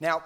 Now,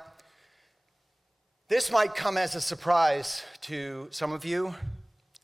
this might come as a surprise to some of you,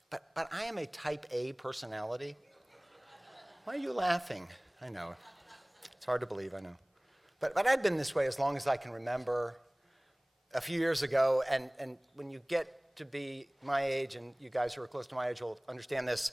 but, but I am a type A personality. Why are you laughing? I know. It's hard to believe, I know. But, but I've been this way as long as I can remember. A few years ago, and, and when you get to be my age, and you guys who are close to my age will understand this,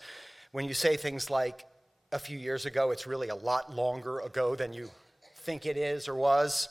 when you say things like a few years ago, it's really a lot longer ago than you think it is or was.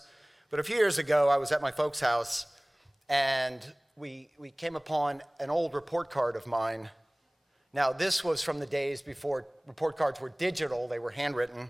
But a few years ago, I was at my folks' house, and we, we came upon an old report card of mine. Now, this was from the days before report cards were digital, they were handwritten.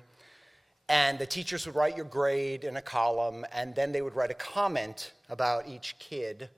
And the teachers would write your grade in a column, and then they would write a comment about each kid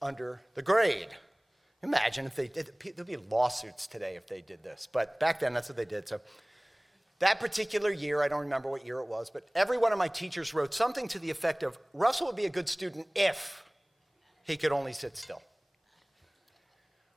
under the grade. Imagine if they did, there'd be lawsuits today if they did this. But back then, that's what they did. So that particular year, I don't remember what year it was, but every one of my teachers wrote something to the effect of Russell would be a good student if he could only sit still.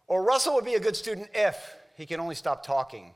Or Russell would be a good student if he could only stop talking,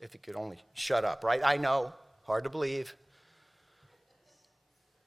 if he could only shut up, right? I know, Hard to believe.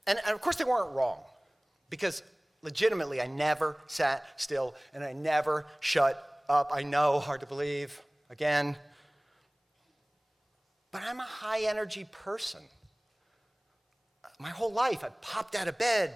And, and of course, they weren't wrong because legitimately, I never sat still and I never shut up. I know, hard to believe, again. But I'm a high energy person. My whole life, I popped out of bed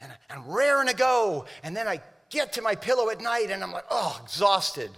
and I'm raring to go. And then I get to my pillow at night and I'm like, oh, exhausted.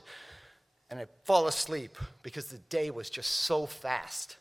And I fall asleep because the day was just so fast.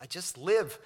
I just live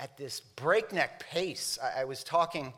at this breakneck pace. I, I was talking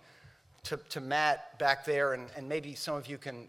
to, to Matt back there, and, and maybe some of you can,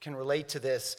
can relate to this.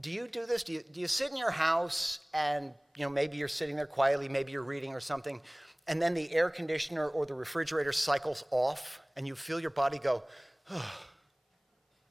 Do you do this? Do you, do you sit in your house and you know, maybe you're sitting there quietly, maybe you're reading or something, and then the air conditioner or the refrigerator cycles off, and you feel your body go, oh.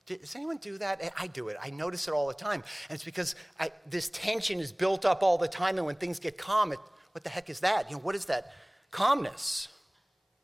Does anyone do that? Eh, I do it. I notice it all the time. And it's because I, this tension is built up all the time, and when things get calm, it, what the heck is that? You know, what is that? Calmness.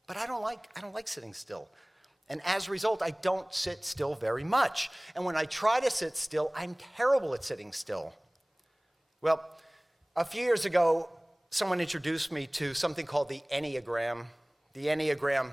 But I don't like, I don't like sitting still. And as a result, I don't sit still very much. And when I try to sit still, I'm terrible at sitting still. Well, a few years ago, someone introduced me to something called the Enneagram. The Enneagram,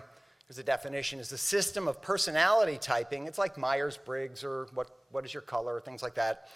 as a definition, is a system of personality typing. It's like Myers Briggs or what, what is your color, things like that.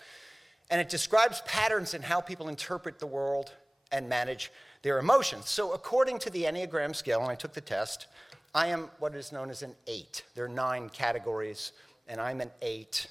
And it describes patterns in how people interpret the world and manage their emotions. So, according to the Enneagram scale, and I took the test, I am what is known as an eight. There are nine categories, and I'm an eight.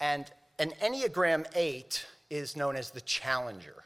And an Enneagram eight is known as the challenger.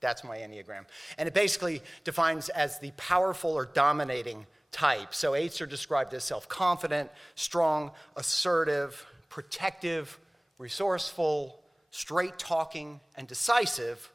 That's my Enneagram. And it basically defines as the powerful or dominating type. So, eights are described as self confident, strong, assertive, protective, resourceful, straight talking, and decisive.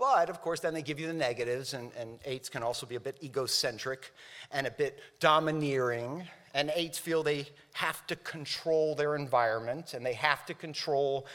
But of course, then they give you the negatives, and, and eights can also be a bit egocentric and a bit domineering. And eights feel they have to control their environment and they have to control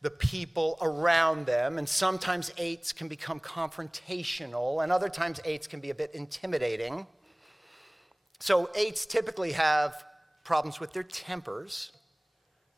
the people around them. And sometimes eights can become confrontational, and other times eights can be a bit intimidating. So, eights typically have problems with their tempers,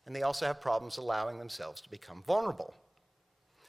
and they also have problems allowing themselves to become vulnerable.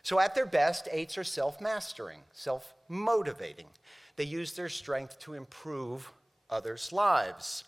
So, at their best, eights are self mastering, self motivating. They use their strength to improve others' lives.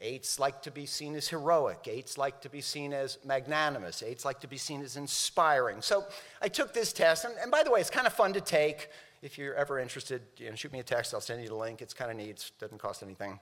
Eights like to be seen as heroic. Eights like to be seen as magnanimous. Eights like to be seen as inspiring. So I took this test, and, and by the way, it's kind of fun to take. If you're ever interested, you know, shoot me a text. I'll send you the link. It's kind of neat. It doesn't cost anything.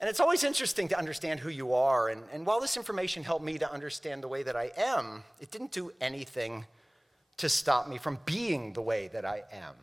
And it's always interesting to understand who you are. And, and while this information helped me to understand the way that I am, it didn't do anything to stop me from being the way that I am.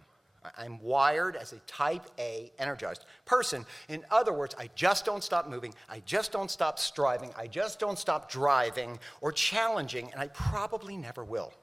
I'm wired as a type A energized person. In other words, I just don't stop moving. I just don't stop striving. I just don't stop driving or challenging, and I probably never will.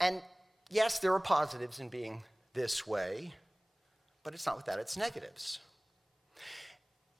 And yes, there are positives in being this way, but it's not without it's negatives.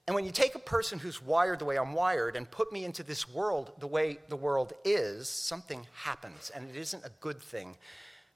And when you take a person who's wired the way I'm wired and put me into this world the way the world is, something happens. And it isn't a good thing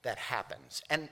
that happens. And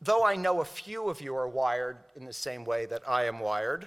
though I know a few of you are wired in the same way that I am wired,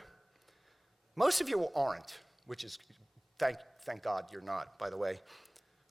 most of you aren't, which is, thank, thank God you're not, by the way.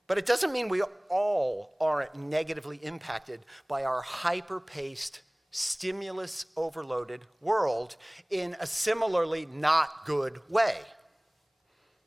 But it doesn't mean we all aren't negatively impacted by our hyper paced stimulus overloaded world in a similarly not good way.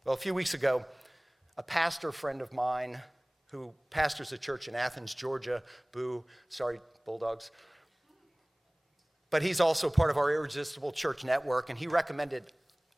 Well, a few weeks ago, a pastor friend of mine who pastors a church in Athens, Georgia, boo, sorry, Bulldogs. But he's also part of our Irresistible Church Network, and he recommended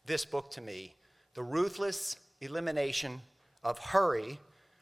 this book to me The Ruthless Elimination of Hurry,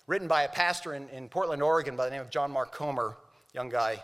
written by a pastor in, in Portland, Oregon by the name of John Mark Comer, young guy.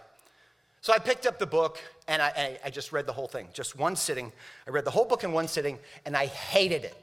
So I picked up the book and I, I, just read the whole thing, just one sitting. I read the whole book in one sitting, and I hated it.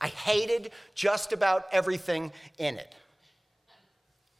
I hated just about everything in it.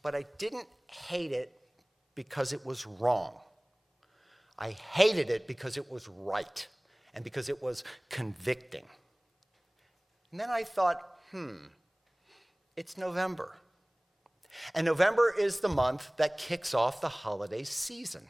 But I didn't hate it because it was wrong. I hated it because it was right and because it was convicting. And then I thought, hmm, it's November. And November is the month that kicks off the holiday season,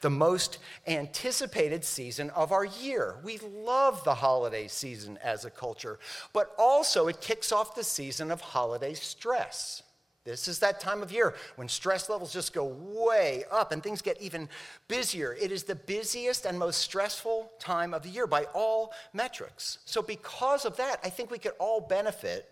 the most anticipated season of our year. We love the holiday season as a culture, but also it kicks off the season of holiday stress. This is that time of year when stress levels just go way up and things get even busier. It is the busiest and most stressful time of the year by all metrics. So, because of that, I think we could all benefit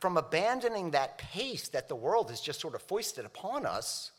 from abandoning that pace that the world has just sort of foisted upon us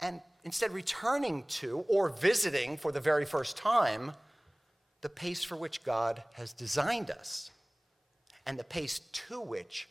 and instead returning to or visiting for the very first time the pace for which God has designed us and the pace to which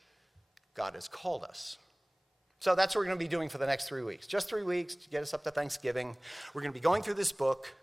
God has called us. So that's what we're going to be doing for the next three weeks. Just three weeks to get us up to Thanksgiving. We're going to be going through this book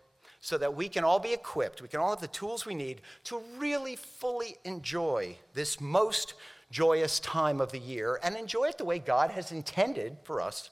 so that we can all be equipped, we can all have the tools we need to really fully enjoy this most joyous time of the year and enjoy it the way God has intended for us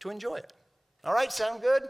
to enjoy it. All right, sound good?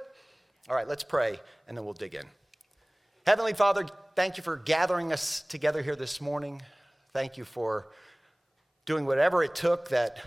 All right, let's pray and then we'll dig in. Heavenly Father, thank you for gathering us together here this morning. Thank you for doing whatever it took that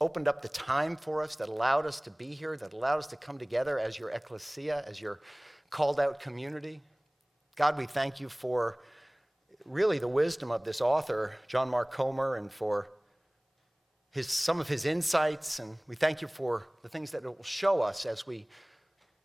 opened up the time for us, that allowed us to be here, that allowed us to come together as your ecclesia, as your called out community. God, we thank you for really the wisdom of this author, John Mark Comer, and for his, some of his insights. And we thank you for the things that it will show us as we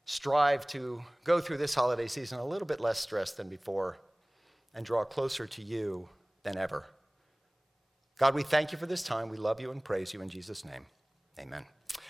strive to go through this holiday season a little bit less stressed than before and draw closer to you than ever. God, we thank you for this time. We love you and praise you in Jesus' name. Amen.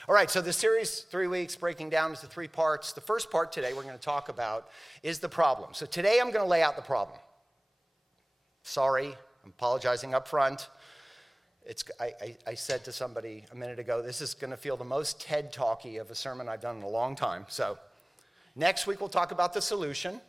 All right, so the series, three weeks, breaking down into three parts. The first part today we're going to talk about is the problem. So today I'm going to lay out the problem. Sorry, I'm apologizing up front. It's, I, I, I said to somebody a minute ago, this is going to feel the most TED talky of a sermon I've done in a long time. So next week we'll talk about the solution.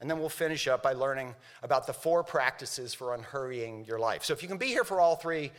And then we'll finish up by learning about the four practices for unhurrying your life. So if you can be here for all three,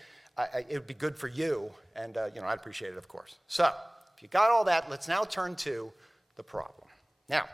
it would be good for you, and uh, you know I'd appreciate it, of course. So if you got all that, let's now turn to the problem. Now,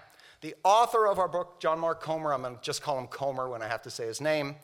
the author of our book, John Mark Comer, I'm going to just call him Comer when I have to say his name.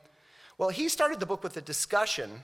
Well, he started the book with a discussion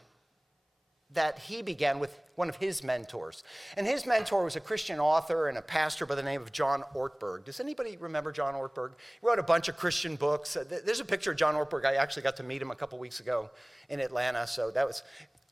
that he began with one of his mentors. And his mentor was a Christian author and a pastor by the name of John Ortberg. Does anybody remember John Ortberg? He wrote a bunch of Christian books. Uh, there's a picture of John Ortberg. I actually got to meet him a couple weeks ago in Atlanta. So that was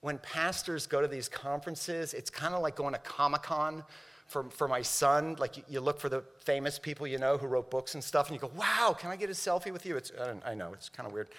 when pastors go to these conferences, it's kind of like going to Comic Con. For, for my son, like you, you, look for the famous people you know who wrote books and stuff, and you go, wow, can I get a selfie with you? It's, I, I know, it's kind of weird.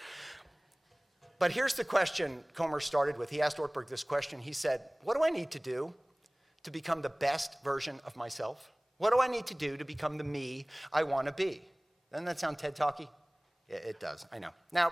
But here's the question Comer started with. He asked Ortberg this question. He said, What do I need to do to become the best version of myself? What do I need to do to become the me I want to be? Doesn't that sound TED Talky? It, it does, I know. Now,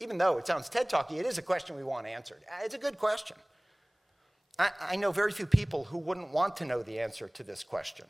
even though it sounds TED Talky, it is a question we want answered. Uh, it's a good question. I, I know very few people who wouldn't want to know the answer to this question.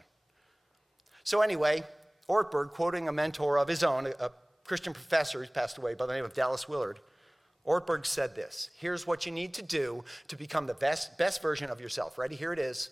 So, anyway, Ortberg, quoting a mentor of his own, a, a Christian professor who's passed away by the name of Dallas Willard, Ortberg said this Here's what you need to do to become the best, best version of yourself. Ready? Here it is.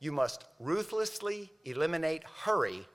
You must ruthlessly eliminate hurry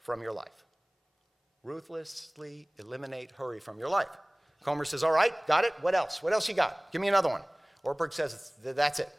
from your life. Ruthlessly eliminate hurry from your life. Comer says, All right, got it. What else? What else you got? Give me another one. Ortberg says, That's it.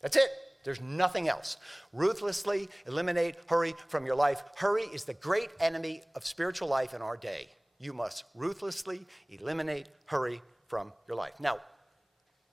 That's it. There's nothing else. Ruthlessly eliminate hurry from your life. Hurry is the great enemy of spiritual life in our day. You must ruthlessly eliminate hurry from your life. Now,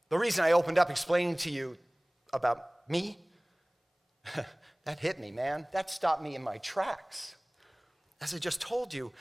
the reason I opened up explaining to you about me that hit me, man. That stopped me in my tracks. As I just told you,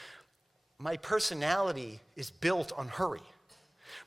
my personality is built on hurry.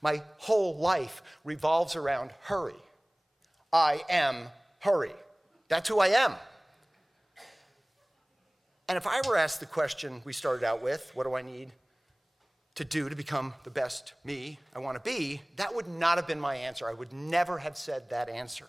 My whole life revolves around hurry. I am hurry. That's who I am. And if I were asked the question we started out with, what do I need to do to become the best me I want to be, that would not have been my answer. I would never have said that answer.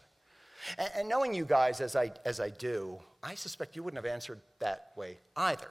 And, and knowing you guys as I, as I do, I suspect you wouldn't have answered that way either.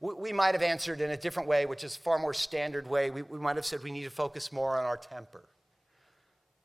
We, we might have answered in a different way, which is far more standard way. We, we might have said we need to focus more on our temper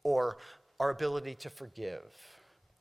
or our ability to forgive.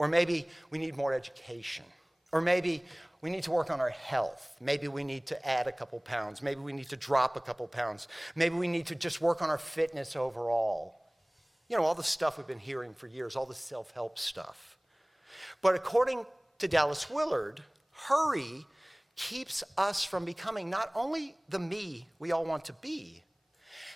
Or maybe we need more education. Or maybe we need to work on our health. Maybe we need to add a couple pounds. Maybe we need to drop a couple pounds. Maybe we need to just work on our fitness overall. You know, all the stuff we've been hearing for years, all the self help stuff. But according to Dallas Willard, hurry keeps us from becoming not only the me we all want to be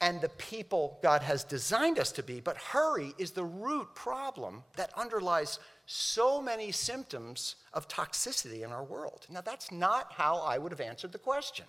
and the people God has designed us to be, but hurry is the root problem that underlies so many symptoms of toxicity in our world. Now, that's not how I would have answered the question.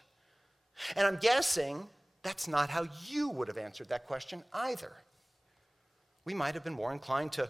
And I'm guessing that's not how you would have answered that question either. We might have been more inclined to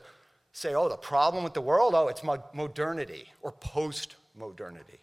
say, oh, the problem with the world, oh, it's modernity or post modernity.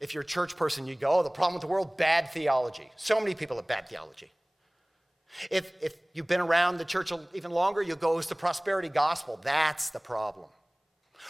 If you're a church person, you go, oh, the problem with the world, bad theology. So many people have bad theology. If, if you've been around the church even longer, you'll go, it's the prosperity gospel. That's the problem.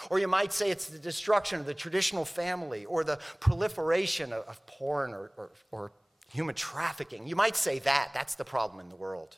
Or you might say it's the destruction of the traditional family or the proliferation of, of porn or, or, or human trafficking. You might say that. That's the problem in the world.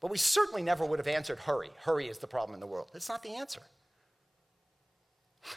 But we certainly never would have answered hurry. Hurry is the problem in the world. That's not the answer.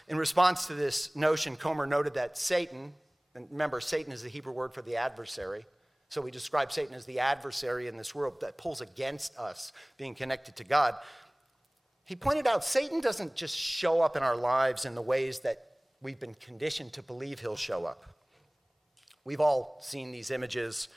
In response to this notion, Comer noted that Satan, and remember, Satan is the Hebrew word for the adversary, so we describe Satan as the adversary in this world that pulls against us being connected to God. He pointed out Satan doesn't just show up in our lives in the ways that we've been conditioned to believe he'll show up. We've all seen these images,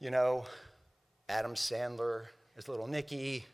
you know, Adam Sandler as little Nicky,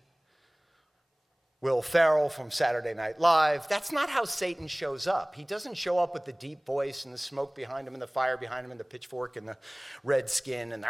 Will Ferrell from Saturday Night Live. That's not how Satan shows up. He doesn't show up with the deep voice and the smoke behind him and the fire behind him and the pitchfork and the red skin and the,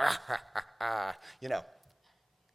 ah, you know.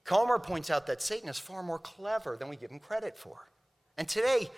Comer points out that Satan is far more clever than we give him credit for. And today,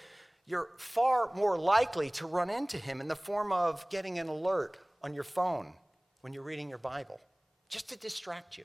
you're far more likely to run into him in the form of getting an alert on your phone when you're reading your Bible, just to distract you.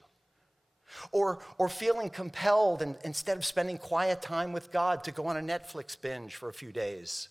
Or, or feeling compelled, and, instead of spending quiet time with God, to go on a Netflix binge for a few days.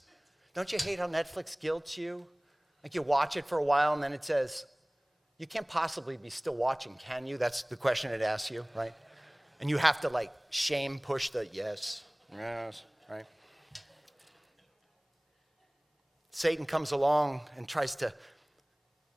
Don't you hate how Netflix guilts you? Like you watch it for a while, and then it says, You can't possibly be still watching, can you? That's the question it asks you, right? And you have to like shame push the yes, yes, right? Satan comes along and tries to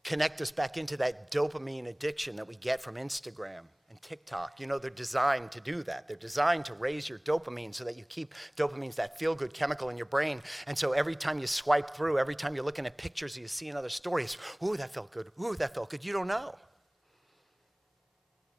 connect us back into that dopamine addiction that we get from Instagram and TikTok. You know, they're designed to do that. They're designed to raise your dopamine so that you keep dopamine's that feel good chemical in your brain. And so every time you swipe through, every time you're looking at pictures, you see another story, it's, ooh, that felt good. Ooh, that felt good. You don't know.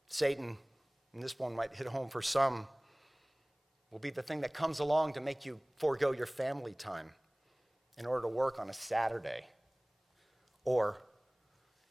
Satan, and this one might hit home for some, will be the thing that comes along to make you forego your family time in order to work on a Saturday. Or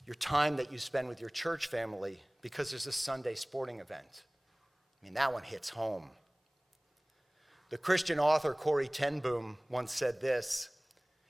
your time that you spend with your church family because there's a Sunday sporting event. I mean, that one hits home. The Christian author Corrie ten Boom once said this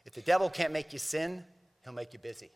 If the devil can't make you sin, he'll make you busy.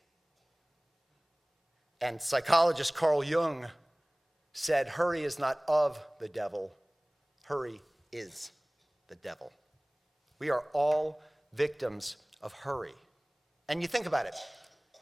And psychologist Carl Jung said, Hurry is not of the devil, hurry is the devil. We are all victims of hurry. And you think about it,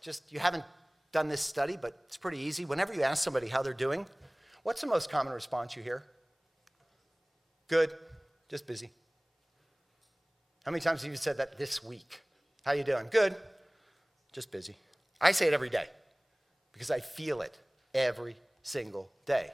just you haven't done this study, but it's pretty easy. Whenever you ask somebody how they're doing, what's the most common response you hear? Good, just busy. How many times have you said that this week? How you doing? Good, just busy. I say it every day because I feel it every single day.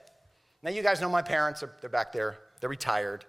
Now, you guys know my parents, are, they're back there, they're retired.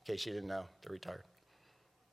In case you didn't know, they're retired.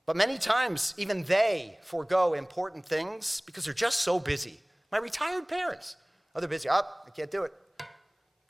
But many times, even they forego important things because they're just so busy. My retired parents. Oh, they're busy. Up, oh, I can't do it.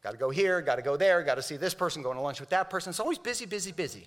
Got to go here, got to go there, got to see this person, going to lunch with that person. It's always busy, busy, busy.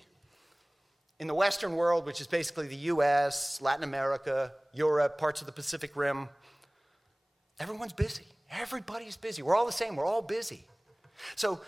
in the Western world, which is basically the US, Latin America, Europe, parts of the Pacific Rim, everyone's busy. Everybody's busy. We're all the same. We're all busy. So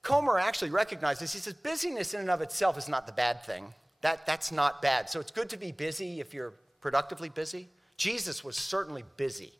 Comer actually recognizes, he says, busyness in and of itself is not the bad thing. That, that's not bad. So it's good to be busy if you're productively busy. Jesus was certainly busy.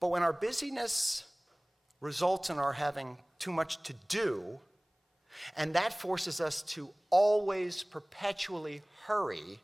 But when our busyness results in our having too much to do, and that forces us to always perpetually hurry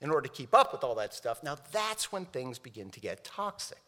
in order to keep up with all that stuff, now that's when things begin to get toxic.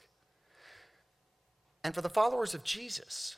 And for the followers of Jesus,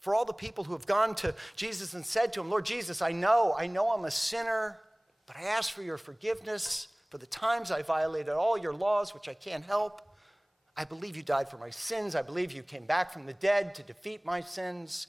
for all the people who have gone to Jesus and said to him, Lord Jesus, I know, I know I'm a sinner, but I ask for your forgiveness for the times I violated all your laws, which I can't help. I believe you died for my sins. I believe you came back from the dead to defeat my sins.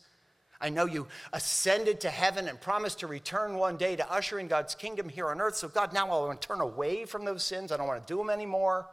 I know you ascended to heaven and promised to return one day to usher in God's kingdom here on earth. So, God, now I want to turn away from those sins. I don't want to do them anymore.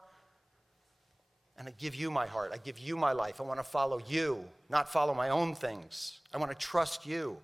And I give you my heart. I give you my life. I want to follow you, not follow my own things. I want to trust you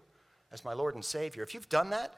as my Lord and Savior. If you've done that,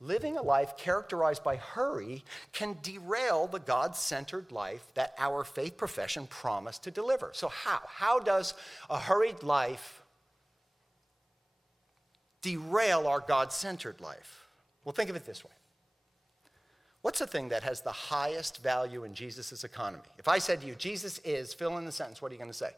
living a life characterized by hurry can derail the God centered life that our faith profession promised to deliver. So, how? How does a hurried life derail our God centered life? Well, think of it this way What's the thing that has the highest value in Jesus' economy? If I said to you, Jesus is, fill in the sentence, what are you going to say?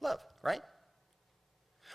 Love, right?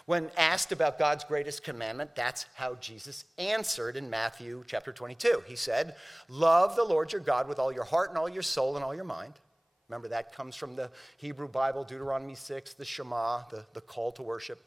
When asked about God's greatest commandment, that's how Jesus answered in Matthew chapter 22. He said, Love the Lord your God with all your heart and all your soul and all your mind. Remember, that comes from the Hebrew Bible, Deuteronomy 6, the Shema, the, the call to worship.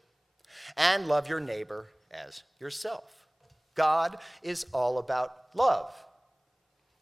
And love your neighbor as yourself. God is all about love.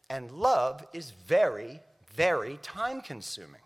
And love is very, very time consuming.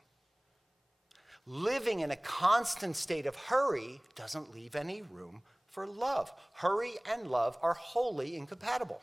Living in a constant state of hurry doesn't leave any room for love. Hurry and love are wholly incompatible.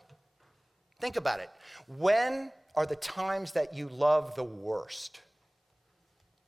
Think about it. When are the times that you love the worst?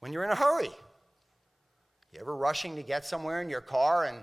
When you're in a hurry. You ever rushing to get somewhere in your car and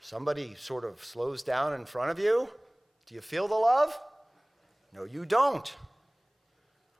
somebody sort of slows down in front of you? Do you feel the love? No, you don't.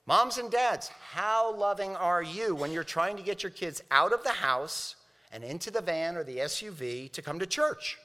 Moms and dads, how loving are you when you're trying to get your kids out of the house and into the van or the SUV to come to church?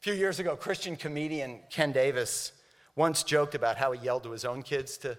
A few years ago, Christian comedian Ken Davis once joked about how he yelled to his own kids to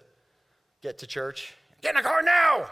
get to church. Get in the car now!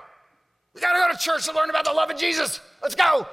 We gotta go to church to learn about the love of Jesus. Let's go!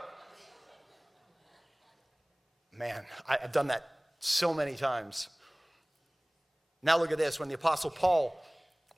Man, I've done that so many times. Now look at this. When the Apostle Paul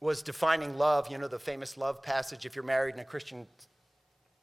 was defining love, you know the famous love passage, if you're married in a Christian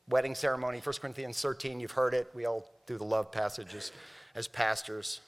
wedding ceremony, 1 Corinthians 13, you've heard it. We all do the love passages as pastors.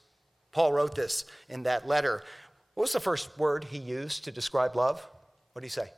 Paul wrote this in that letter. What was the first word he used to describe love? What did he say?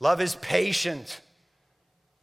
Love is patient.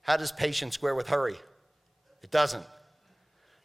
How does patience square with hurry? It doesn't.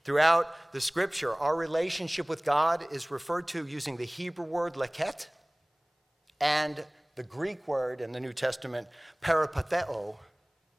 Throughout the scripture, our relationship with God is referred to using the Hebrew word leket and the Greek word in the New Testament, peripateo.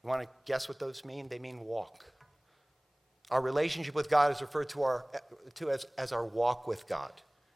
You want to guess what those mean? They mean walk. Our relationship with God is referred to, our, to as, as our walk with God,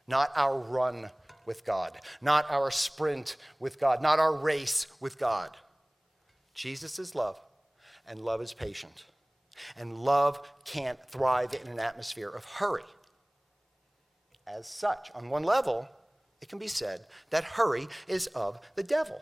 not our run with God, not our sprint with God, not our race with God. Jesus is love, and love is patient. And love can't thrive in an atmosphere of hurry. As such, on one level, it can be said that hurry is of the devil.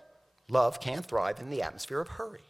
Love can't thrive in the atmosphere of hurry.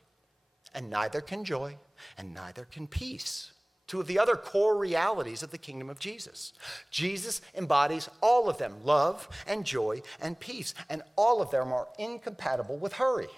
And neither can joy, and neither can peace. Two of the other core realities of the kingdom of Jesus. Jesus embodies all of them love and joy and peace, and all of them are incompatible with hurry.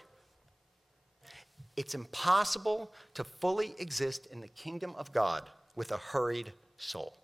It's impossible to fully exist in the kingdom of God with a hurried soul.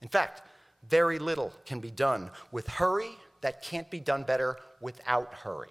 In fact, very little can be done with hurry that can't be done better without hurry.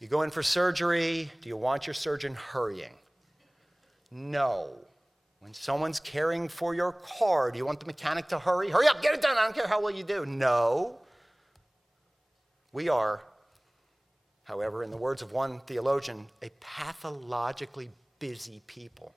You go in for surgery, do you want your surgeon hurrying? No. When someone's caring for your car, do you want the mechanic to hurry? Hurry up, get it done. I don't care how well you do. No. We are however, in the words of one theologian, a pathologically busy people.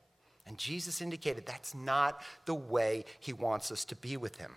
And Jesus indicated that's not the way he wants us to be with him.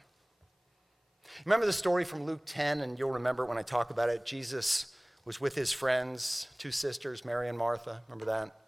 Remember the story from Luke 10, and you'll remember it when I talk about it. Jesus was with his friends, two sisters, Mary and Martha. Remember that?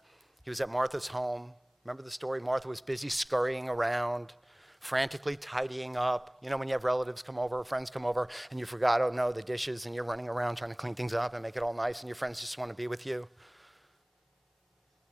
He was at Martha's home. Remember the story? Martha was busy scurrying around, frantically tidying up. You know, when you have relatives come over, friends come over, and you forgot, oh no, the dishes, and you're running around trying to clean things up and make it all nice, and your friends just want to be with you.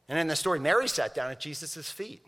And in the story, Mary sat down at Jesus' feet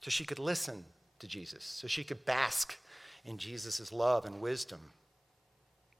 so she could listen to Jesus, so she could bask in Jesus' love and wisdom.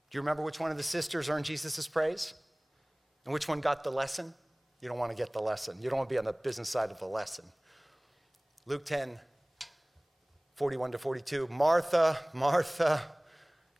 Do you remember which one of the sisters earned Jesus' praise? And which one got the lesson? You don't want to get the lesson. You don't want to be on the business side of the lesson. Luke 10, 41 to 42. Martha, Martha,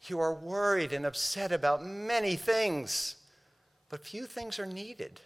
you are worried and upset about many things, but few things are needed.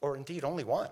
Or indeed, only one.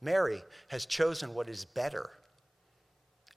Mary has chosen what is better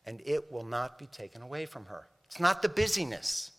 and it will not be taken away from her. It's not the busyness,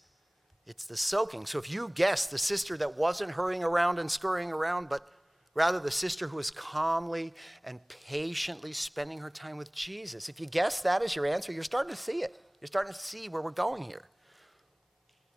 it's the soaking. So if you guess the sister that wasn't hurrying around and scurrying around, but rather the sister who was calmly and patiently spending her time with Jesus, if you guess that as your answer, you're starting to see it. You're starting to see where we're going here.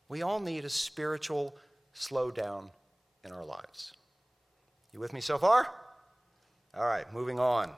We all need a spiritual slowdown in our lives. You with me so far? All right, moving on.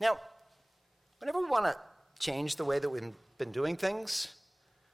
Now, whenever we want to change the way that we've been doing things,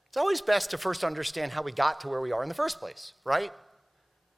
it's always best to first understand how we got to where we are in the first place, right?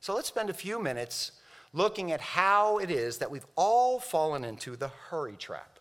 So let's spend a few minutes looking at how it is that we've all fallen into the hurry trap.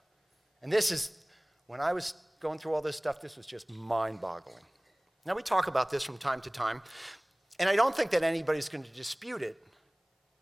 And this is, when I was going through all this stuff, this was just mind boggling. Now, we talk about this from time to time, and I don't think that anybody's going to dispute it.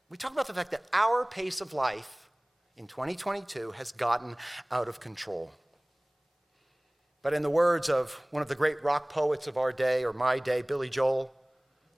We talk about the fact that our pace of life in 2022 has gotten out of control. But in the words of one of the great rock poets of our day, or my day, Billy Joel,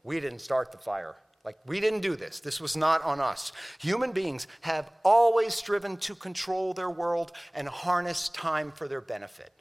we didn't start the fire. Like, we didn't do this. This was not on us. Human beings have always striven to control their world and harness time for their benefit.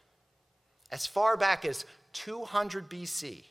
As far back as 200 BC,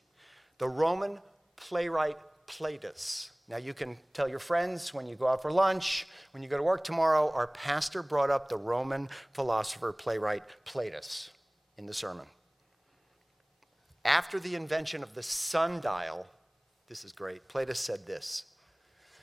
the Roman playwright Plautus. Now, you can tell your friends when you go out for lunch, when you go to work tomorrow, our pastor brought up the Roman philosopher playwright Plautus in the sermon. After the invention of the sundial, this is great, Plautus said this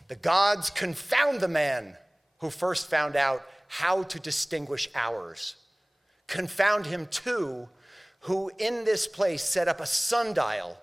The gods confound the man who first found out how to distinguish hours. Confound him too, who in this place set up a sundial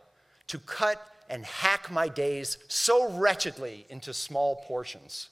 to cut and hack my days so wretchedly into small portions.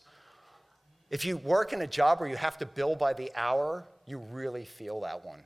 If you work in a job where you have to bill by the hour, you really feel that one.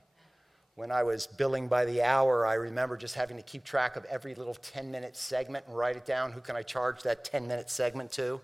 When I was billing by the hour, I remember just having to keep track of every little 10 minute segment and write it down. Who can I charge that 10 minute segment to?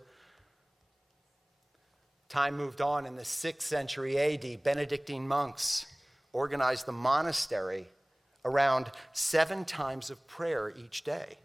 Time moved on. In the 6th century AD, Benedictine monks organized the monastery around seven times of prayer each day.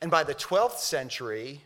And by the 12th century,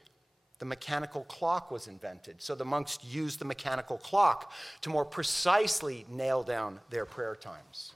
the mechanical clock was invented. So the monks used the mechanical clock to more precisely nail down their prayer times.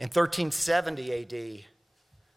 In 1370 AD,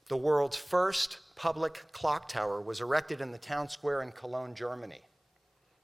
the world's first public clock tower was erected in the town square in Cologne, Germany.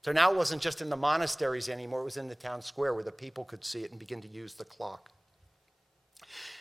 So now it wasn't just in the monasteries anymore, it was in the town square where the people could see it and begin to use the clock.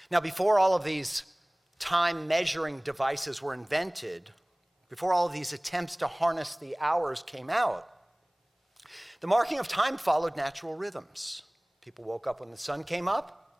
Now, before all of these time measuring devices were invented, before all these attempts to harness the hours came out, the marking of time followed natural rhythms. People woke up when the sun came up,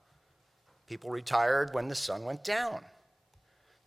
people retired when the sun went down.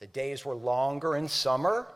The days were longer in summer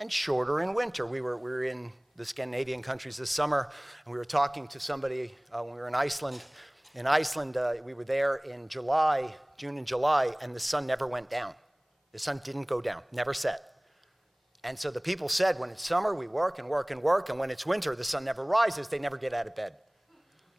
and shorter in winter. We were, we were in the Scandinavian countries this summer, and we were talking to somebody uh, when we were in Iceland. In Iceland, uh, we were there in July, June and July, and the sun never went down. The sun didn't go down, never set. And so the people said, when it's summer, we work and work and work, and when it's winter, the sun never rises, they never get out of bed.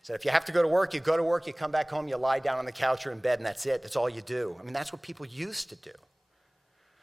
So if you have to go to work, you go to work, you come back home, you lie down on the couch or in bed, and that's it. That's all you do. I mean, that's what people used to do.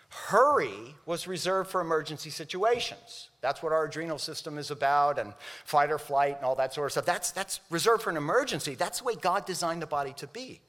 Hurry was reserved for emergency situations. That's what our adrenal system is about, and fight or flight and all that sort of stuff. That's, that's reserved for an emergency. That's the way God designed the body to be.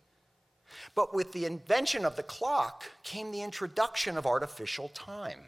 But with the invention of the clock came the introduction of artificial time.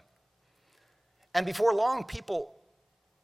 And before long, people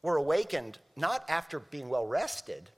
were awakened not after being well rested,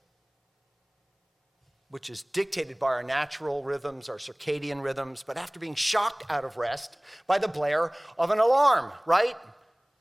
which is dictated by our natural rhythms, our circadian rhythms, but after being shocked out of rest by the blare of an alarm, right?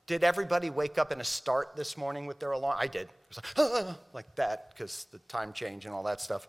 Did everybody wake up in a start this morning with their alarm? I did. It was like, ah, like that, because the time change and all that stuff.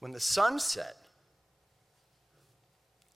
When the sun set,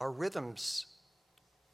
our rhythms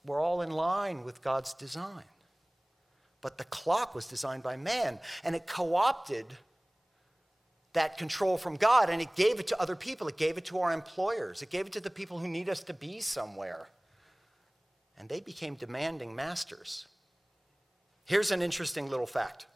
were all in line with God's design. But the clock was designed by man, and it co opted that control from God and it gave it to other people. It gave it to our employers. It gave it to the people who need us to be somewhere. And they became demanding masters. Here's an interesting little fact.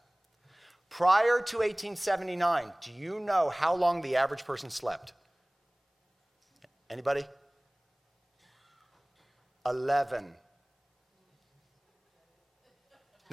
Prior to 1879, do you know how long the average person slept? Anybody? 11.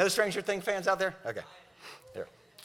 No Stranger Thing fans out there? Okay.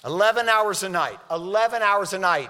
11 hours a night, 11 hours a night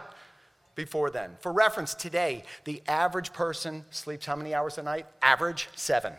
before then. For reference, today, the average person sleeps how many hours a night? Average, seven.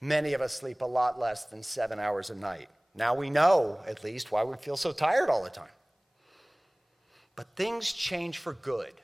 Many of us sleep a lot less than seven hours a night. Now we know, at least, why we feel so tired all the time. But things change for good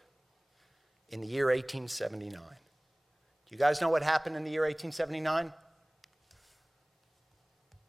in the year 1879. Do you guys know what happened in the year 1879?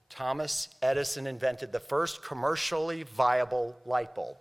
Thomas Edison invented the first commercially viable light bulb.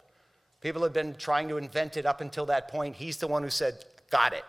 People had been trying to invent it up until that point. He's the one who said, Got it.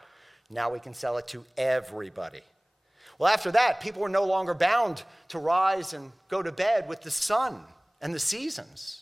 Now we can sell it to everybody. Well, after that, people were no longer bound to rise and go to bed with the sun and the seasons.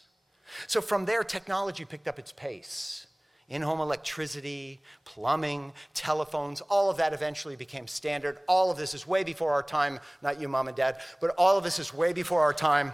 So from there, technology picked up its pace in home electricity, plumbing, telephones, all of that eventually became standard. All of this is way before our time, not you, mom and dad, but all of this is way before our time.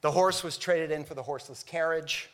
The horse was traded in for the horseless carriage.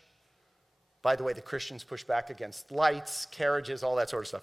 By the way, the Christians pushed back against lights, carriages, all that sort of stuff.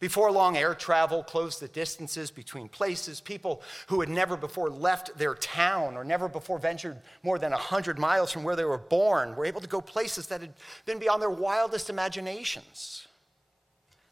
Before long, air travel closed the distances between places. People who had never before left their town or never before ventured more than 100 miles from where they were born were able to go places that had been beyond their wildest imaginations.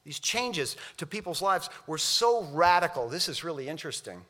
These changes to people's lives were so radical, this is really interesting,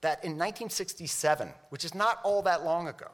that in 1967, which is not all that long ago,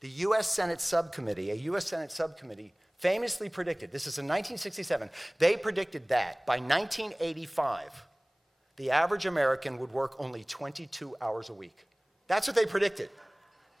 the U.S. Senate subcommittee, a U.S. Senate subcommittee, famously predicted, this is in 1967, they predicted that by 1985, the average American would work only 22 hours a week. That's what they predicted.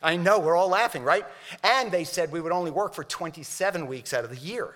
I know, we're all laughing, right? And they said we would only work for 27 weeks out of the year.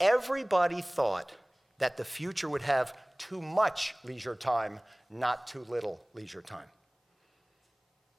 Everybody thought that the future would have too much leisure time, not too little leisure time.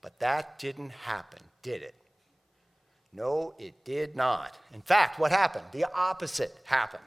But that didn't happen, did it? No, it did not. In fact, what happened? The opposite happened.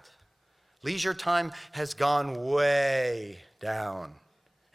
Leisure time has gone way down.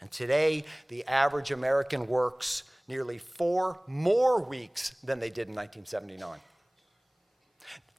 And today, the average American works nearly four more weeks than they did in 1979.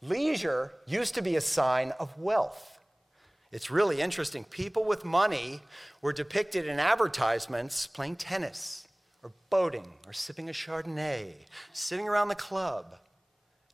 Leisure used to be a sign of wealth. It's really interesting. People with money were depicted in advertisements playing tennis, or boating, or sipping a Chardonnay, sitting around the club.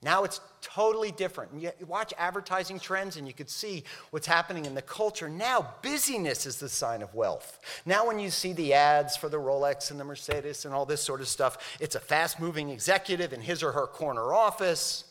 Now it's totally different. And you watch advertising trends and you could see what's happening in the culture. Now, busyness is the sign of wealth. Now, when you see the ads for the Rolex and the Mercedes and all this sort of stuff, it's a fast moving executive in his or her corner office.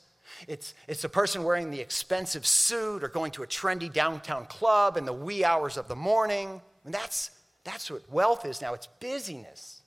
It's, it's a person wearing the expensive suit or going to a trendy downtown club in the wee hours of the morning. And that's, that's what wealth is now it's busyness.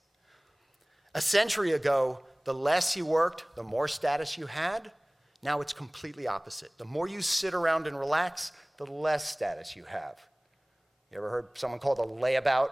A century ago, the less you worked, the more status you had. Now it's completely opposite. The more you sit around and relax, the less status you have. You ever heard someone called a layabout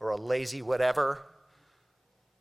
or a lazy whatever?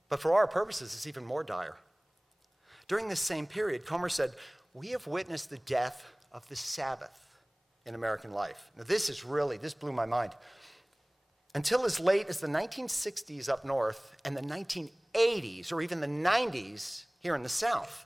But for our purposes, it's even more dire. During this same period, Comer said, We have witnessed the death of the Sabbath in American life. Now, this is really, this blew my mind. Until as late as the 1960s up north and the 1980s or even the 90s here in the South,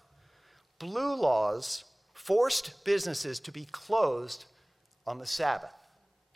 blue laws forced businesses to be closed on the Sabbath.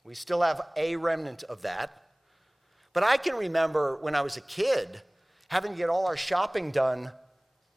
We still have a remnant of that. But I can remember when I was a kid having to get all our shopping done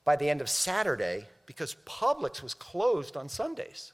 by the end of Saturday because Publix was closed on Sundays.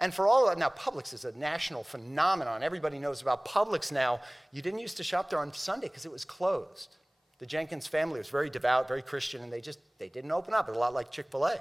And for all that, now Publix is a national phenomenon. Everybody knows about Publix now. You didn't used to shop there on Sunday because it was closed. The Jenkins family was very devout, very Christian, and they just they didn't open up. It was a lot like Chick-fil-A.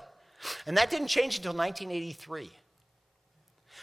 And that didn't change until 1983.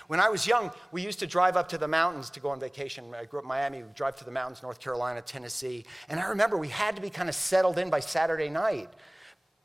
When I was young, we used to drive up to the mountains to go on vacation. I grew up in Miami, We'd drive to the mountains, North Carolina, Tennessee. And I remember we had to be kind of settled in by Saturday night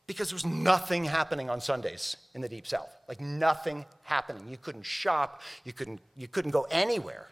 because there was nothing happening on Sundays in the Deep South. Like nothing happening. You couldn't shop, you couldn't, you couldn't go anywhere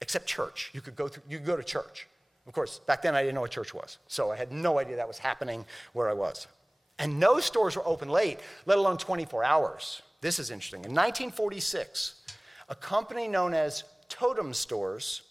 except church. You could, go through, you could go to church. Of course, back then I didn't know what church was, so I had no idea that was happening where I was. And no stores were open late, let alone 24 hours. This is interesting. In 1946, a company known as Totem Stores,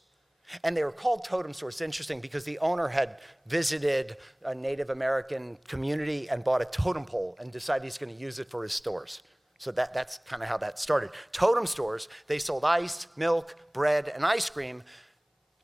and they were called Totem Stores. It's interesting because the owner had visited a Native American community and bought a totem pole and decided he's going to use it for his stores. So that, that's kind of how that started. Totem Stores, they sold ice, milk, bread, and ice cream.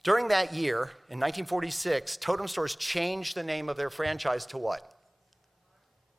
During that year, in 1946, Totem Stores changed the name of their franchise to what?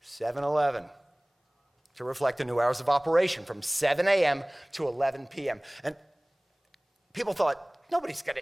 7 Eleven to reflect the new hours of operation from 7 a.m. to 11 p.m. And people thought, nobody's gonna,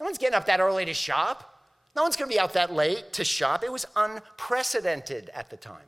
no one's getting up that early to shop. No one's gonna be out that late to shop. It was unprecedented at the time.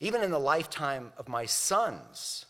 Even in the lifetime of my sons,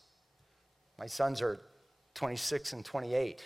my sons are 26 and 28.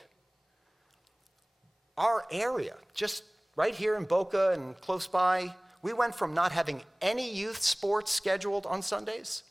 Our area, just right here in Boca and close by, we went from not having any youth sports scheduled on Sundays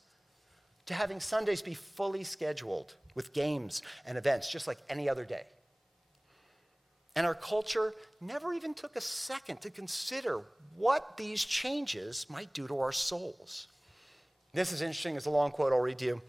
to having Sundays be fully scheduled with games and events, just like any other day. And our culture never even took a second to consider what these changes might do to our souls. This is interesting, it's a long quote I'll read to you.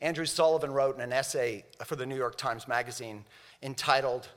Andrew Sullivan wrote in an essay for the New York Times Magazine entitled,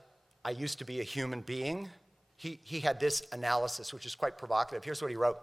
I Used to Be a Human Being he, he had this analysis, which is quite provocative. Here's what he wrote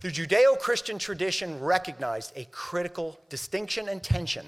The Judeo Christian tradition recognized a critical distinction and tension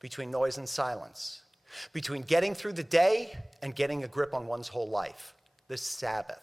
between noise and silence, between getting through the day and getting a grip on one's whole life the Sabbath.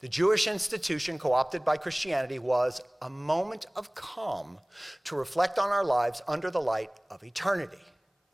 The Jewish institution, co opted by Christianity, was a moment of calm to reflect on our lives under the light of eternity.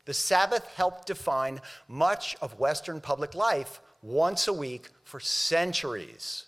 The Sabbath helped define much of Western public life once a week for centuries,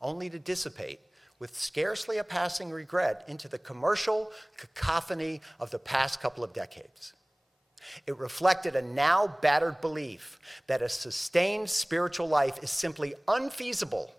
only to dissipate with scarcely a passing regret into the commercial cacophony of the past couple of decades. It reflected a now battered belief that a sustained spiritual life is simply unfeasible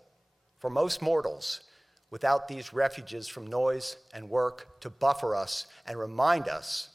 for most mortals without these refuges from noise and work to buffer us and remind us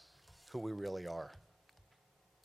who we really are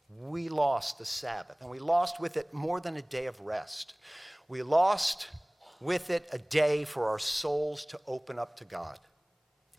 we lost the Sabbath, and we lost with it more than a day of rest. We lost with it a day for our souls to open up to God.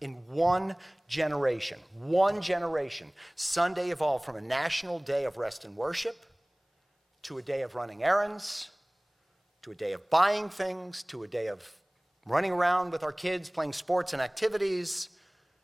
In one generation, one generation, Sunday evolved from a national day of rest and worship to a day of running errands, to a day of buying things, to a day of running around with our kids, playing sports and activities,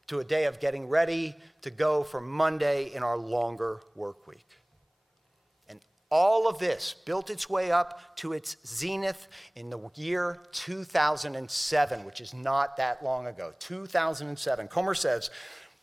to a day of getting ready to go for Monday in our longer work week. All of this built its way up to its zenith in the year 2007, which is not that long ago. 2007. Comer says,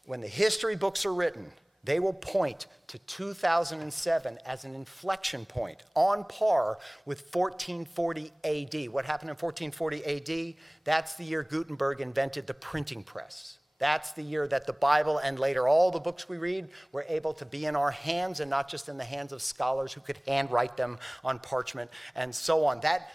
when the history books are written, they will point to 2007 as an inflection point on par with 1440 AD. What happened in 1440 AD? That's the year Gutenberg invented the printing press. That's the year that the Bible and later all the books we read were able to be in our hands and not just in the hands of scholars who could handwrite them on parchment and so on. That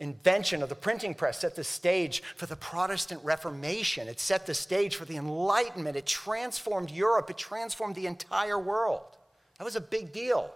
invention of the printing press set the stage for the Protestant Reformation. It set the stage for the Enlightenment. It transformed Europe. It transformed the entire world. That was a big deal.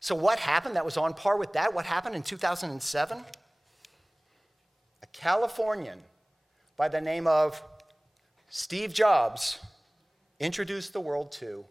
So, what happened that was on par with that? What happened in 2007? A Californian by the name of Steve Jobs introduced the world to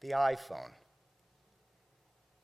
the iPhone.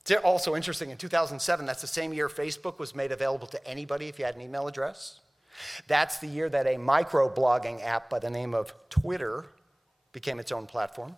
It's also interesting, in 2007, that's the same year Facebook was made available to anybody if you had an email address. That's the year that a microblogging app by the name of Twitter became its own platform.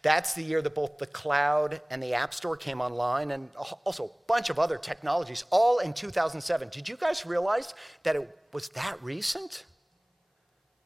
That's the year that both the cloud and the App Store came online, and also a bunch of other technologies, all in 2007. Did you guys realize that it was that recent?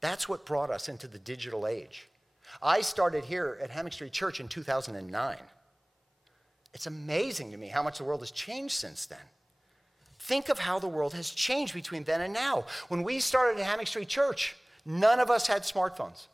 That's what brought us into the digital age. I started here at Hammock Street Church in 2009. It's amazing to me how much the world has changed since then. Think of how the world has changed between then and now. When we started at Hammock Street Church, None of us had smartphones.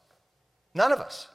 None of us.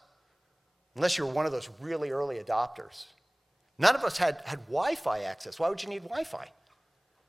Unless you were one of those really early adopters. None of us had, had Wi Fi access. Why would you need Wi Fi?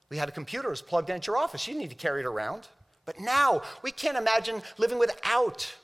We had a computer, was plugged into your office. You didn't need to carry it around. But now, we can't imagine living without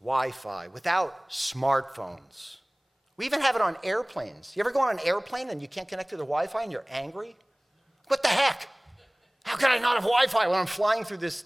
Wi Fi, without smartphones. We even have it on airplanes. You ever go on an airplane and you can't connect to the Wi Fi and you're angry? What the heck? How can I not have Wi Fi when I'm flying through this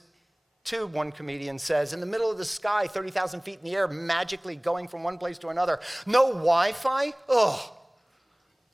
tube, one comedian says, in the middle of the sky, 30,000 feet in the air, magically going from one place to another? No Wi Fi? Oh,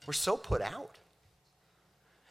we're so put out.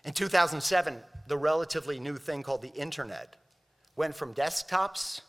In 2007, the relatively new thing called the internet went from desktops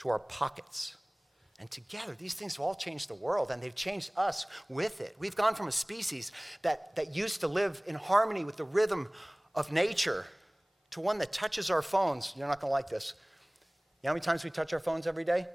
to our pockets. And together, these things have all changed the world, and they've changed us with it. We've gone from a species that, that used to live in harmony with the rhythm of nature to one that touches our phones. You're not going to like this. You know how many times we touch our phones every day?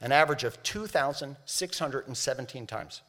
An average of 2,617 times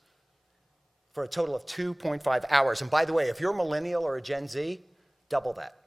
for a total of 2.5 hours. And by the way, if you're a millennial or a Gen Z, double that.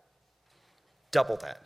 Double that.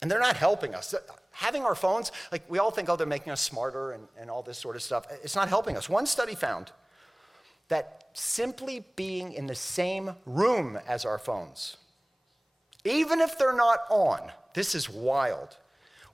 And they're not helping us. Having our phones, like we all think, oh, they're making us smarter and, and all this sort of stuff. It's not helping us. One study found that simply being in the same room as our phones, even if they're not on, this is wild,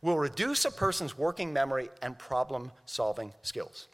will reduce a person's working memory and problem solving skills.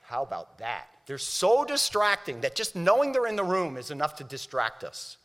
How about that? They're so distracting that just knowing they're in the room is enough to distract us.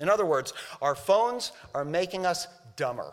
In other words, our phones are making us dumber.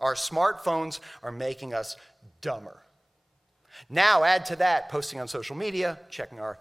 Our smartphones are making us dumber. Now, add to that posting on social media, checking our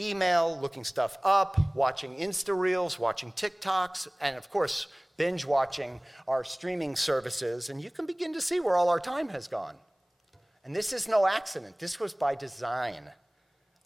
email, looking stuff up, watching Insta Reels, watching TikToks, and of course, binge watching our streaming services, and you can begin to see where all our time has gone. And this is no accident, this was by design.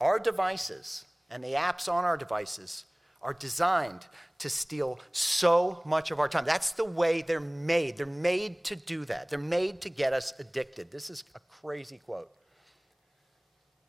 Our devices and the apps on our devices are designed to steal so much of our time. That's the way they're made. They're made to do that. They're made to get us addicted. This is a crazy quote.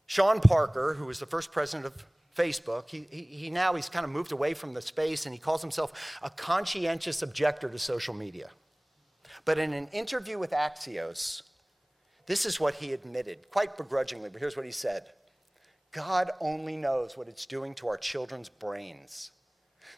Sean Parker, who was the first president of Facebook, he, he, he, now he's kind of moved away from the space and he calls himself a conscientious objector to social media. But in an interview with Axios, this is what he admitted, quite begrudgingly, but here's what he said God only knows what it's doing to our children's brains.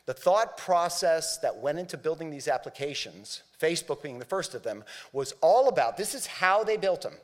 The thought process that went into building these applications, Facebook being the first of them, was all about this is how they built them.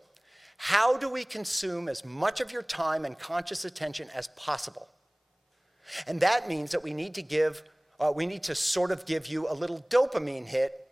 How do we consume as much of your time and conscious attention as possible? And that means that we need to give, uh, we need to sort of give you a little dopamine hit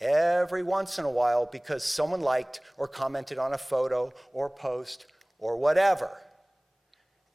every once in a while because someone liked or commented on a photo or post or whatever.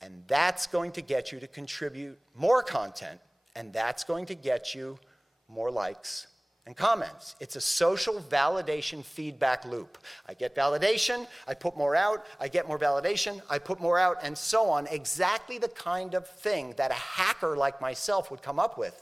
And that's going to get you to contribute more content, and that's going to get you more likes and comments. It's a social validation feedback loop. I get validation, I put more out, I get more validation, I put more out, and so on. Exactly the kind of thing that a hacker like myself would come up with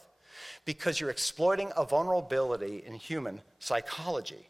because you're exploiting a vulnerability in human psychology.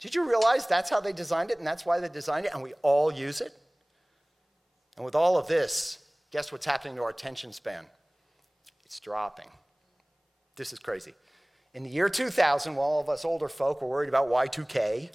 Did you realize that's how they designed it and that's why they designed it and we all use it? And with all of this, guess what's happening to our attention span? It's dropping. This is crazy. In the year 2000, while all of us older folk were worried about Y2K,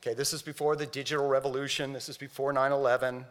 okay, this is before the digital revolution, this is before 9 11.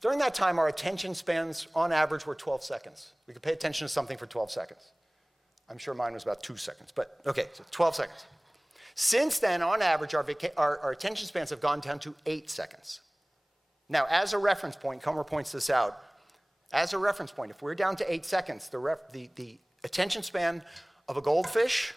During that time, our attention spans on average were 12 seconds. We could pay attention to something for 12 seconds. I'm sure mine was about two seconds, but okay, so 12 seconds. Since then, on average, our, vaca- our, our attention spans have gone down to eight seconds. Now, as a reference point, Comer points this out. As a reference point, if we're down to eight seconds, the, ref- the, the attention span of a goldfish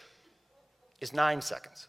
is nine seconds.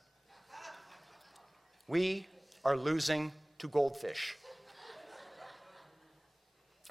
We are losing to goldfish.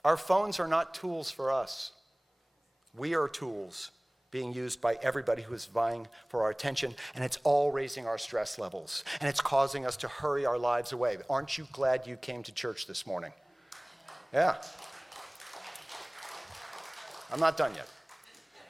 Our phones are not tools for us. We are tools being used by everybody who is vying for our attention, and it's all raising our stress levels, and it's causing us to hurry our lives away. Aren't you glad you came to church this morning? Yeah. I'm not done yet.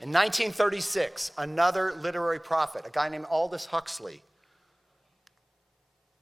In 1936, another literary prophet, a guy named Aldous Huxley,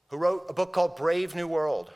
who wrote a book called Brave New World,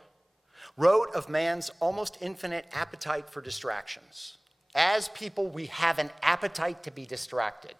wrote of man's almost infinite appetite for distractions. As people, we have an appetite to be distracted.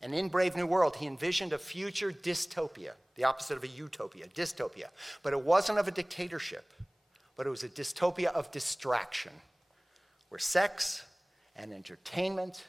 And in Brave New World, he envisioned a future dystopia the opposite of a utopia, dystopia. But it wasn't of a dictatorship, but it was a dystopia of distraction, where sex and entertainment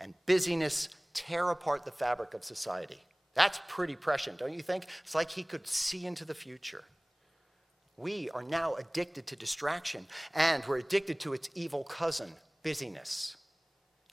and busyness tear apart the fabric of society. That's pretty prescient, don't you think? It's like he could see into the future. We are now addicted to distraction, and we're addicted to its evil cousin, busyness.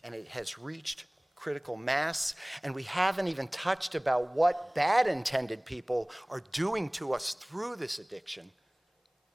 And it has reached critical mass, and we haven't even touched about what bad intended people are doing to us through this addiction.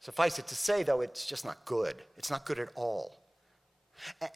Suffice it to say, though, it's just not good. It's not good at all.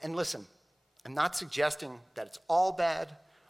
And listen, I'm not suggesting that it's all bad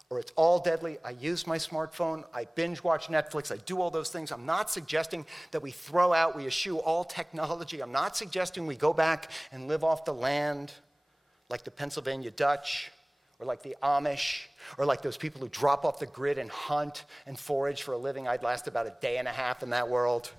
or it's all deadly. I use my smartphone, I binge watch Netflix, I do all those things. I'm not suggesting that we throw out, we eschew all technology. I'm not suggesting we go back and live off the land like the Pennsylvania Dutch or like the Amish or like those people who drop off the grid and hunt and forage for a living. I'd last about a day and a half in that world.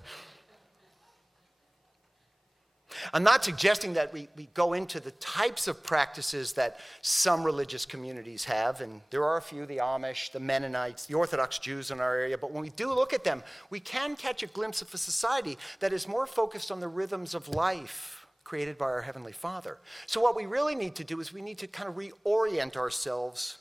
I'm not suggesting that we, we go into the types of practices that some religious communities have, and there are a few the Amish, the Mennonites, the Orthodox Jews in our area, but when we do look at them, we can catch a glimpse of a society that is more focused on the rhythms of life created by our Heavenly Father. So, what we really need to do is we need to kind of reorient ourselves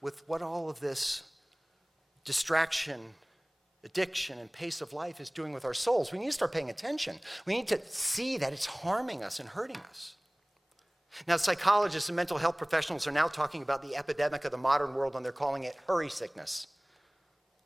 with what all of this distraction addiction and pace of life is doing with our souls. We need to start paying attention. We need to see that it's harming us and hurting us. Now, psychologists and mental health professionals are now talking about the epidemic of the modern world, and they're calling it hurry sickness.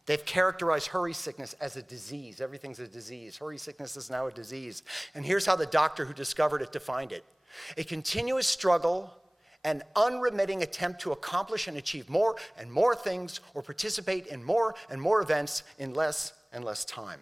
They've characterized hurry sickness as a disease. Everything's a disease. Hurry sickness is now a disease. And here's how the doctor who discovered it defined it a continuous struggle an unremitting attempt to accomplish and achieve more and more things or participate in more and more events in less and less time.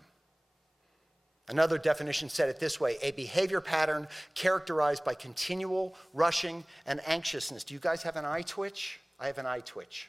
Another definition said it this way a behavior pattern characterized by continual rushing and anxiousness. Do you guys have an eye twitch? I have an eye twitch.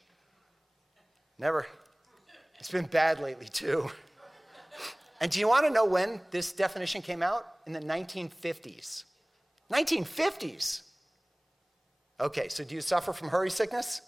Never. It's been bad lately, too. And do you want to know when this definition came out? In the 1950s. 1950s. Okay, so do you suffer from hurry sickness?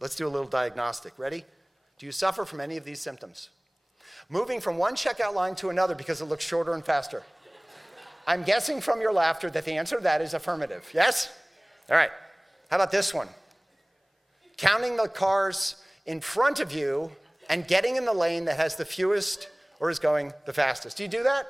Let's do a little diagnostic. Ready? Do you suffer from any of these symptoms? Moving from one checkout line to another because it looks shorter and faster. I'm guessing from your laughter that the answer to that is affirmative. Yes? All right. How about this one? Counting the cars in front of you and getting in the lane that has the fewest or is going the fastest. Do you do that?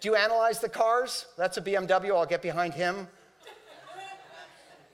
Do you analyze the cars? That's a BMW, I'll get behind him.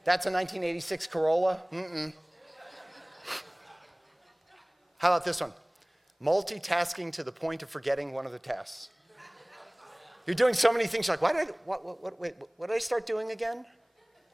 That's a 1986 Corolla? Mm-mm. How about this one? Multitasking to the point of forgetting one of the tasks. You're doing so many things, like, why did I, what, what, what, wait, what did I start doing again?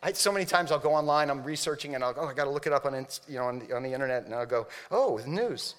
I, so many times I'll go online, I'm researching, and I'll go, oh, I got to look it up on, you know, on, the, on the internet, and I'll go, oh, the news.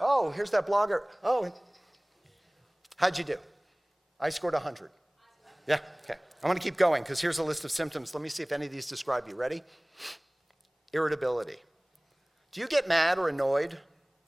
Oh, here's that blogger. Oh, how'd you do? I scored 100. Yeah, okay. I'm going to keep going because here's a list of symptoms. Let me see if any of these describe you. Ready? Irritability. Do you get mad or annoyed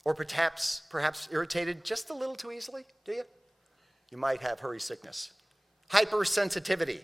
or perhaps, perhaps irritated just a little too easily? Do you? You might have hurry sickness. Hypersensitivity.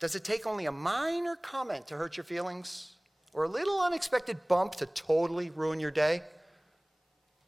Does it take only a minor comment to hurt your feelings or a little unexpected bump to totally ruin your day?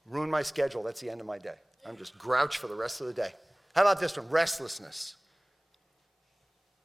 Ruin my schedule. That's the end of my day. I'm just grouch for the rest of the day. How about this one? Restlessness.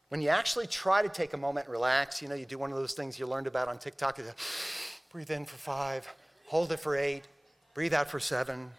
When you actually try to take a moment and relax, you know, you do one of those things you learned about on TikTok. breathe in for five, hold it for eight, breathe out for seven.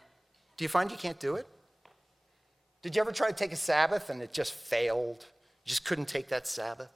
Do you find you can't do it? Did you ever try to take a Sabbath and it just failed? You just couldn't take that Sabbath?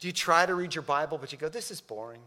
Do you try to read your Bible, but you go, this is boring?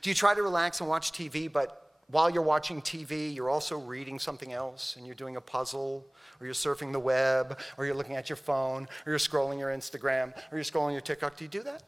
Do you try to relax and watch TV, but while you're watching TV, you're also reading something else and you're doing a puzzle, or you're surfing the web, or you're looking at your phone, or you're scrolling your Instagram, or you're scrolling your TikTok. Do you do that?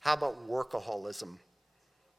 How about workaholism?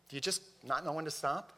Do you just not know when to stop?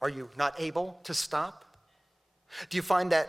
Are you not able to stop? Do you find that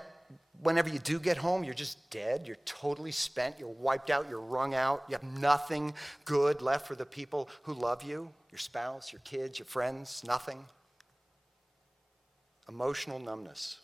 whenever you do get home, you're just dead, you're totally spent, you're wiped out, you're wrung out, you have nothing good left for the people who love you? Your spouse, your kids, your friends, nothing. Emotional numbness.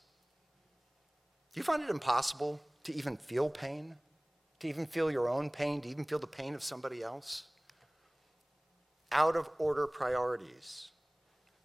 Do you find it impossible to even feel pain? To even feel your own pain? To even feel the pain of somebody else? Out of order priorities.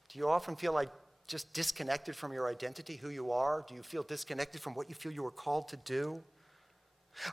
Do you often feel like just disconnected from your identity, who you are? Do you feel disconnected from what you feel you were called to do?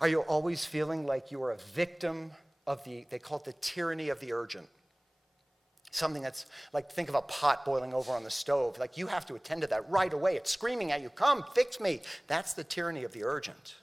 Are you always feeling like you are a victim of the, they call it the tyranny of the urgent? Something that's like, think of a pot boiling over on the stove. Like, you have to attend to that right away. It's screaming at you, come, fix me. That's the tyranny of the urgent.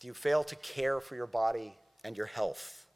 Do you fail to care for your body and your health?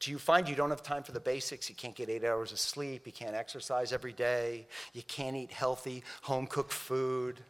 Do you find you don't have time for the basics? You can't get eight hours of sleep, you can't exercise every day, you can't eat healthy, home cooked food,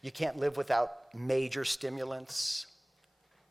you can't live without major stimulants,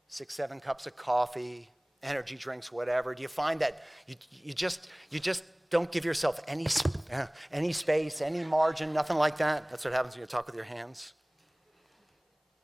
six, seven cups of coffee, energy drinks, whatever? Do you find that you, you, just, you just don't give yourself any, uh, any space, any margin, nothing like that? That's what happens when you talk with your hands.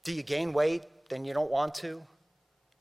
Do you gain weight then you don't want to?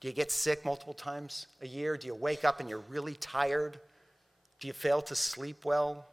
Do you get sick multiple times a year? Do you wake up and you're really tired? Do you fail to sleep well?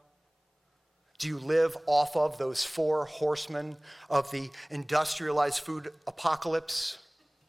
Do you live off of those four horsemen of the industrialized food apocalypse?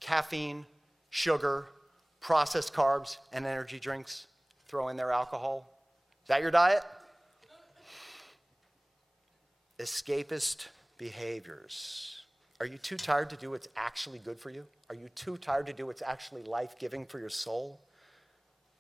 Caffeine, sugar, processed carbs, and energy drinks. Throw in there alcohol. Is that your diet? Escapist behaviors. Are you too tired to do what's actually good for you? Are you too tired to do what's actually life giving for your soul?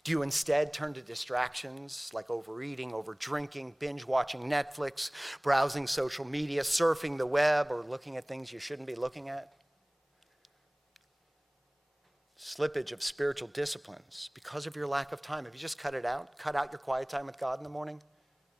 Do you instead turn to distractions like overeating, over drinking, binge watching Netflix, browsing social media, surfing the web, or looking at things you shouldn't be looking at? Slippage of spiritual disciplines because of your lack of time. Have you just cut it out? Cut out your quiet time with God in the morning?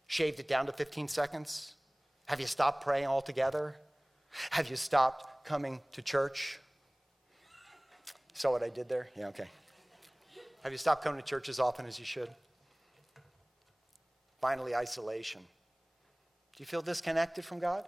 Shaved it down to 15 seconds? Have you stopped praying altogether? Have you stopped coming to church? Saw what I did there? Yeah, okay. Have you stopped coming to church as often as you should? Finally, isolation. Do you feel disconnected from God?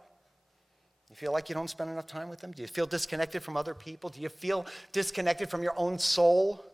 You feel like you don't spend enough time with them? Do you feel disconnected from other people? Do you feel disconnected from your own soul?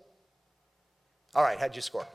All right, how'd you score?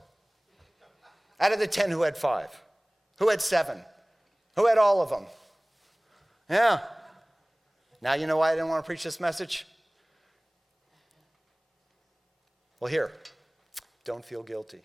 Out of the 10, who had five? Who had seven? Who had all of them? Yeah. Now you know why I didn't want to preach this message? Well, here, don't feel guilty.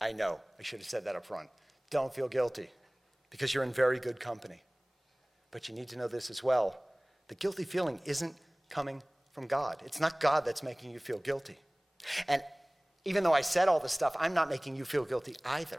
I know, I should have said that up front. Don't feel guilty because you're in very good company. But you need to know this as well the guilty feeling isn't coming from God. It's not God that's making you feel guilty. And even though I said all this stuff, I'm not making you feel guilty either.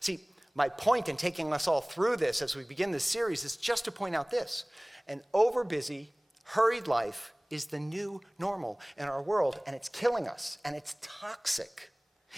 See, my point in taking us all through this as we begin this series is just to point out this an overbusy, hurried life is the new normal in our world, and it's killing us, and it's toxic.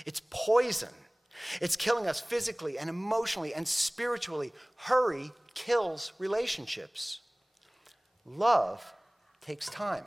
It's poison. It's killing us physically and emotionally and spiritually. Hurry kills relationships. Love takes time.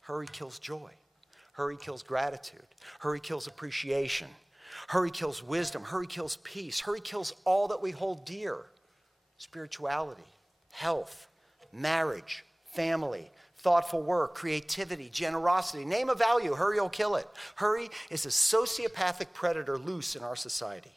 Hurry kills joy. Hurry kills gratitude. Hurry kills appreciation. Hurry kills wisdom. Hurry kills peace. Hurry kills all that we hold dear spirituality, health, marriage, family, thoughtful work, creativity, generosity. Name a value, hurry will kill it. Hurry is a sociopathic predator loose in our society.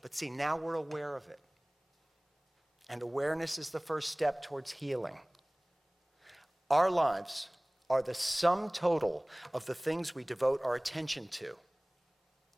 But see, now we're aware of it. And awareness is the first step towards healing. Our lives are the sum total of the things we devote our attention to,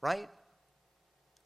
right?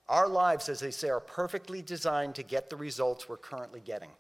Our lives, as they say, are perfectly designed to get the results we're currently getting.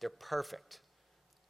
They're perfect.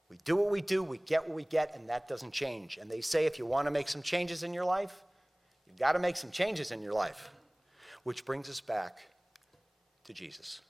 We do what we do, we get what we get, and that doesn't change. And they say if you want to make some changes in your life, you've got to make some changes in your life. Which brings us back to Jesus.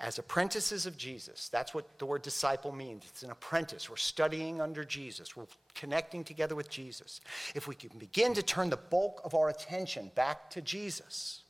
As apprentices of Jesus, that's what the word disciple means. It's an apprentice. We're studying under Jesus, we're connecting together with Jesus. If we can begin to turn the bulk of our attention back to Jesus,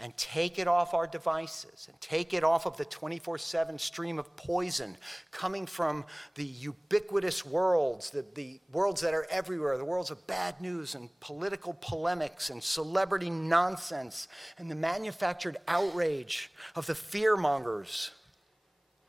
and take it off our devices and take it off of the 24 7 stream of poison coming from the ubiquitous worlds, the, the worlds that are everywhere, the worlds of bad news and political polemics and celebrity nonsense and the manufactured outrage of the fear mongers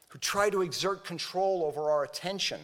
who try to exert control over our attention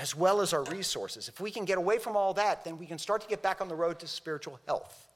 as well as our resources. If we can get away from all that, then we can start to get back on the road to spiritual health.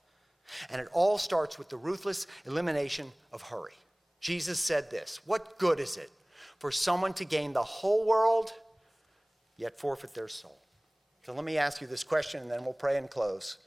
And it all starts with the ruthless elimination of hurry. Jesus said this What good is it for someone to gain the whole world, yet forfeit their soul? So let me ask you this question, and then we'll pray and close.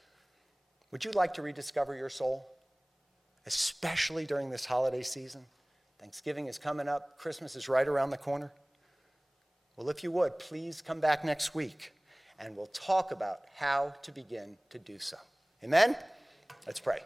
Would you like to rediscover your soul? especially during this holiday season. Thanksgiving is coming up, Christmas is right around the corner. Well, if you would, please come back next week and we'll talk about how to begin to do so. Amen? Let's pray.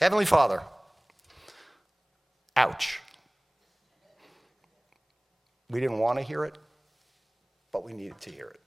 Heavenly Father, ouch. We didn't want to hear it, but we needed to hear it.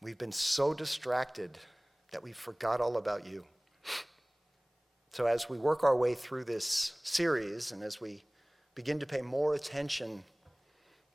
We've been so distracted that we forgot all about you. So, as we work our way through this series and as we begin to pay more attention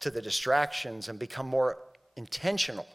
to the distractions and become more intentional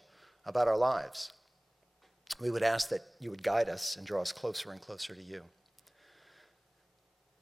about our lives, we would ask that you would guide us and draw us closer and closer to you.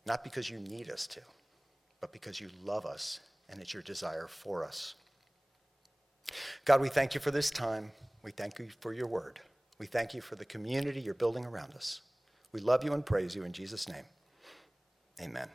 Not because you need us to, but because you love us and it's your desire for us. God, we thank you for this time. We thank you for your word. We thank you for the community you're building around us. We love you and praise you in Jesus' name. Amen.